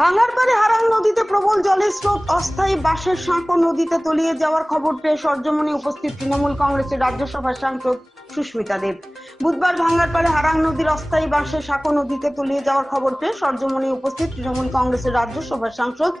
ভাঙারপাড়ে হারাং নদীতে প্রবল জলের স্রোত, অস্থায়ী বাঁশের সাঁকো নদীতে তলিয়ে যাওয়ার খবর পেয়ে সরজমনে উপস্থিত তৃণমূল কংগ্রেসের রাজ্যসভার সাংসদ সুস্মিতা দেব। বুধবার ভাঙ্গারপাড়ে হারাং নদীর অস্থায়ী বাঁশের সাঁকো নদীতে তলিয়ে যাওয়ার খবর পেয়ে সরজমনে উপস্থিত তৃণমূল কংগ্রেসের রাজ্যসভার সাংসদ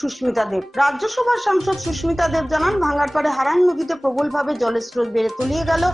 সুস্মিতা দেব। রাজ্যসভার সাংসদ সুস্মিতা দেব জানান ভাঙ্গারপাড়ে হারাং নদীতে প্রবলভাবে জলের স্রোত বেড়ে তলিয়ে গেল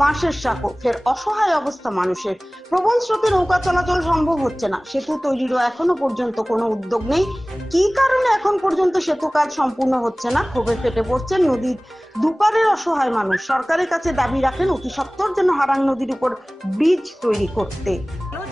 বাঁশের সাঁকো। ফের অসহায় অবস্থা মানুষের। প্রবল স্রোতে নৌকা চলাচল সম্ভব হচ্ছে না। সেতু তৈরিরও এখনও পর্যন্ত কোনো উদ্যোগ নেই। কি কারণে এখন পর্যন্ত সেতু কাজ সম্পূর্ণ হচ্ছে না? ক্ষোভে ফেটে পড়ছেন নদীর দুপারের অসহায় মানুষ। সরকারের কাছে দাবি রাখেন, অতি সত্বর যেন হারাং নদীর উপর ব্রিজ তৈরি করতে।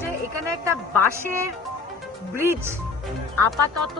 যে এখানে একটা বাঁশের ব্রিজ আপাতত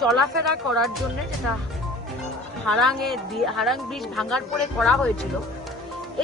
চলাফেরা করার জন্য যেটা হারাঙে হারাং ব্রিজ ভাঙার পরে করা হয়েছিল,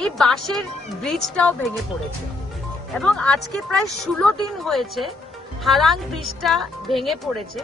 এই বাঁশের ব্রিজটাও ভেঙে পড়েছে। এবং আজকে প্রায় ষোলো দিন হয়েছে হারাং ব্রিজটা ভেঙে পড়েছে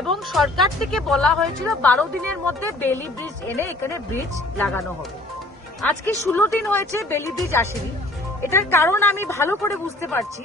এবং সরকার থেকে বলা হয়েছিল বারো দিনের মধ্যে বেলি ব্রিজ এনে এখানে ব্রিজ লাগানো হবে। আজকে ষোলো দিন হয়েছে বেলি ব্রিজ আসেনি এটার কারণ আমি ভালো করে বুঝতে পারছি।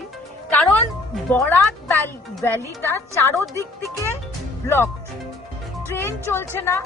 কারণ বরাক ভ্যাল- ভ্যালিটা চারোদিক থেকে ব্লক ট্রেন চলছে না।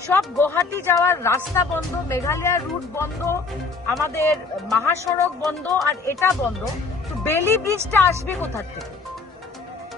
সব গুয়াহাটি যাওয়ার রাস্তা বন্ধ, মেঘালয় রুট বন্ধ, আমাদের মহাসড়ক বন্ধ আর এটা বন্ধ। তো বেলি ব্রিজটা আসবে কোথার থেকে?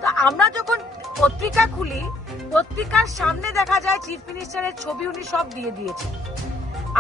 তো আমরা যখন পত্রিকা খুলি, পত্রিকার সামনে দেখা যায় চিফ মিনিস্টারের ছবি উনি সব দিয়ে দিয়েছেন।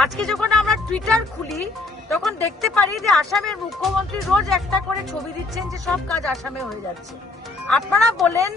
আজকে যখন আমরা টুইটার খুলি, তখন দেখতে পারি যে আসামের মুখ্যমন্ত্রী রোজ একটা করে ছবি দিচ্ছেন যে সব কাজ আসামে হয়ে যাচ্ছে। আপনারা বলেন,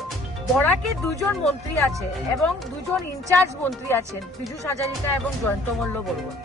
বরাকে দুজন মন্ত্রী আছে এবং দুজন ইনচার্জ মন্ত্রী আছেন, পীযুষ হাজারিকা এবং জয়ন্ত মল্ল বর্মন।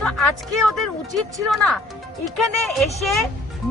তো আজকে ওদের উচিত ছিল না, এখানে এসে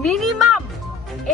মিনিমাম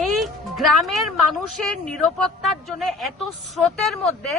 এই গ্রামের মানুষের নিরাপত্তার জন্য এত স্রোতের মধ্যে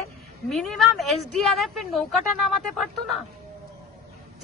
মিনিমাম এসডিআরএফ এর নৌকাটা নামাতে পারতো না?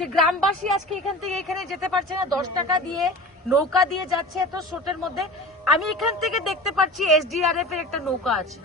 যে গ্রামবাসী আজকে এখান থেকে এখানে যেতে পারছে না, দশ টাকা দিয়ে নৌকা দিয়ে যাচ্ছে এত স্রোতের মধ্যে। আমি এখান থেকে দেখতে পাচ্ছি এসডিআরএফ এর একটা নৌকা আছে।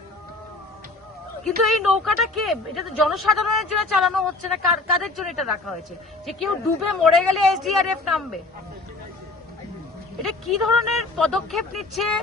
কিন্তু এই নৌকাটা কে? এটা তো জনসাধারণের জন্য চালানো হচ্ছে না। কার- কাদের জন্য এটা রাখা হয়েছে? যে কেউ ডুবে মরে গেলে এসডিআরএফ নামবে। এটা কি ধরনের পদক্ষেপ নিচ্ছে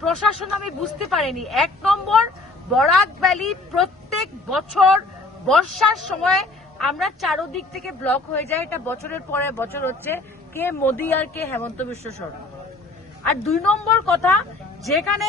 প্রশাসন আমি বুঝতে পারিনি। এক নম্বর, বরাক ভ্যালি প্রত্যেক বছর বর্ষার সময় আমরা চারোদিক থেকে ব্লক হয়ে যায়, এটা বছরের পরে বছর হচ্ছে, কে মোদী আর কে হেমন্ত বিশ্ব শর্মা। আর দুই নম্বর কথা, যেখানে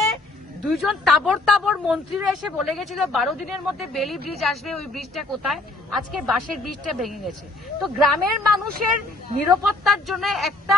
দুইজন তাবর তাবর মন্ত্রীরা এসে বলে গেছিল, বারো দিনের মধ্যে বেলি ব্রিজ আসবে, ওই ব্রিজটা কোথায়? আজকে বাঁশের ব্রিজটা ভেঙে গেছে। তো গ্রামের মানুষের নিরাপত্তার জন্য একটা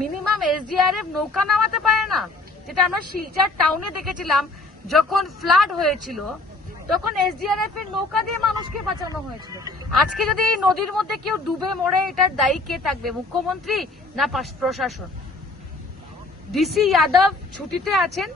মিনিমাম এসডিআরএফ নৌকা নামাতে পারে না। যেটা আমরা শিলচর টাউনে দেখেছিলাম, যখন ফ্লাড হয়েছিল তখন এসডিআরএফ এর নৌকা দিয়ে মানুষকে বাঁচানো হয়েছিল। আজকে যদি এই নদীর মধ্যে কেউ ডুবে মরে, এটার দায়ী কে থাকবে? মুখ্যমন্ত্রী না প্রশাসন? ডিসি যাদব ছুটিতে আছেন।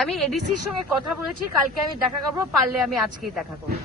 আমি এডিসির সঙ্গে কথা বলেছি। কালকে আমি দেখা করব, পারলে আমি আজকেই দেখা করব।